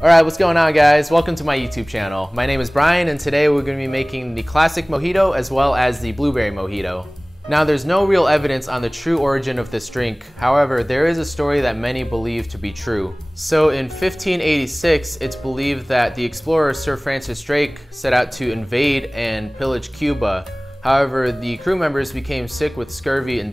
Alright, what's going on guys? Welcome to my YouTube channel. My name is Bryan and today we're going to be making the classic mojito as well as the blueberry mojito. Now there's no real evidence on the true origin of this drink, however there is a story that many believe to be true. So in 1586 it's believed that the explorer Sir Francis Drake set out to invade and pillage Cuba However, the crew members became sick with scurvy and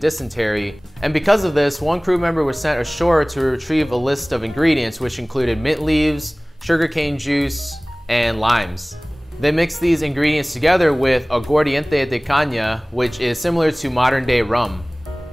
dysentery, and because of this, one crew member was sent ashore to retrieve a list of ingredients which included mint leaves, sugarcane juice, and limes. They mixed these ingredients together with aguardiente de caña, which is similar to modern day rum.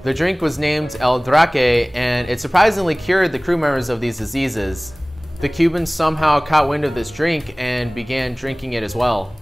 The drink was named El Draque, and it surprisingly cured the crew members of these diseases. The Cubans somehow caught wind of this drink and began drinking it as well.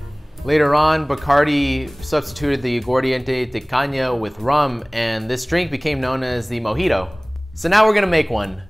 Later on, Bacardi substituted the aguardiente de caña with rum, and this drink became known as the mojito. So now we're gonna make one.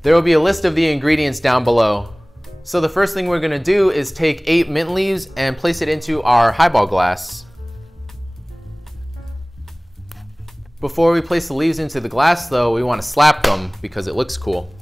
There will be a list of the ingredients down below. So the first thing we're gonna do is take eight mint leaves and place it into our highball glass. Before we place the leaves into the glass though, we wanna slap them because it looks cool.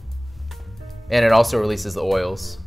And it also releases the oils.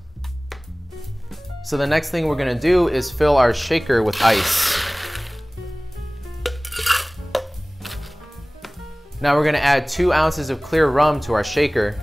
So the next thing we're gonna do is fill our shaker with ice. Now we're gonna add two ounces of clear rum to our shaker.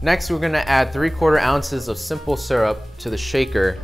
Next, we're gonna add three quarter ounces of simple syrup to the shaker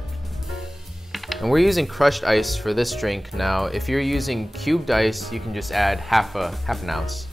and we're using crushed ice for this drink. Now, if you're using cubed ice, you can just add half, a, half an ounce.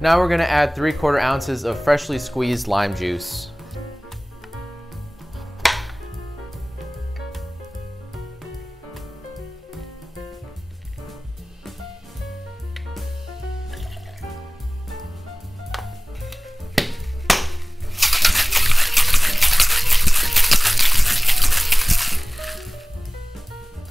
Now we're gonna add three quarter ounces of freshly squeezed lime juice.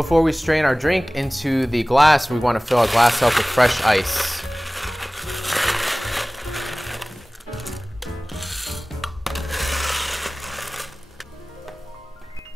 Before we strain our drink into the glass, we want to fill our glass up with fresh ice.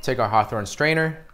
Take our Hawthorne strainer.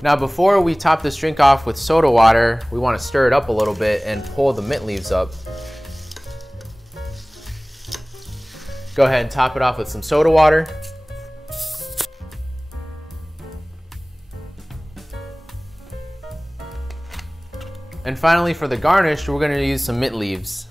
Now before we top this drink off with soda water, we want to stir it up a little bit and pull the mint leaves up. Go ahead and top it off with some soda water. And finally for the garnish, we're going to use some mint leaves.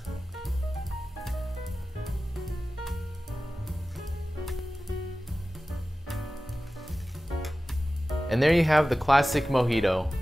And there you have the classic mojito.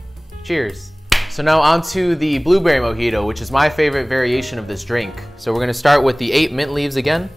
Cheers. So now onto the blueberry mojito, which is my favorite variation of this drink. So we're gonna start with the eight mint leaves again.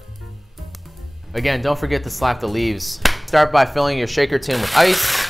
Again, don't forget to slap the leaves. Start by filling your shaker tin with ice.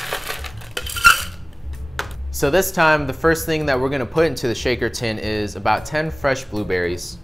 So this time, the first thing that we're gonna put into the shaker tin is about 10 fresh blueberries.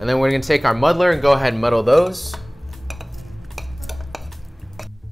And then we're gonna take our muddler and go ahead and muddle those.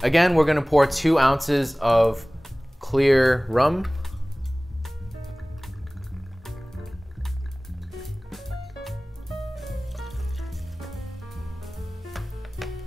Again, we're gonna pour two ounces of clear rum.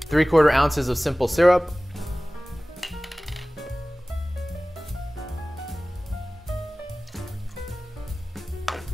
Three quarter ounces of simple syrup.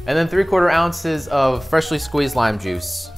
And then three quarter ounces of freshly squeezed lime juice.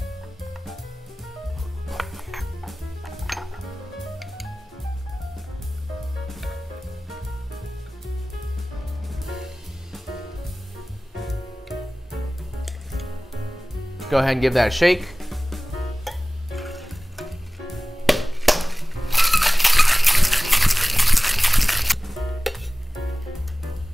Go ahead and give that a shake.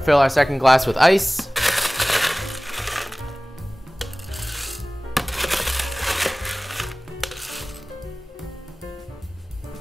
Fill our second glass with ice.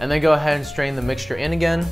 And then go ahead and strain the mixture in again.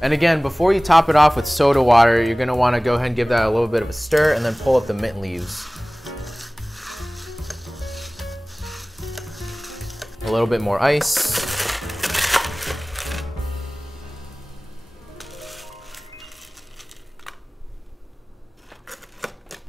And again, before you top it off with soda water, you're gonna wanna go ahead and give that a little bit of a stir and then pull up the mint leaves. A little bit more ice.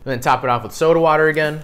And then top it off with soda water again.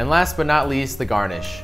And last but not least, the garnish.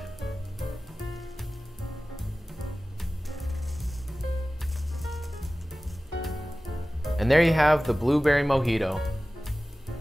And there you have the blueberry mojito.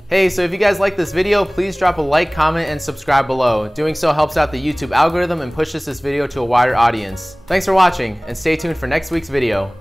Hey, so if you guys like this video, please drop a like, comment, and subscribe below. Doing so helps out the YouTube algorithm and pushes this video to a wider audience. Thanks for watching, and stay tuned for next week's video.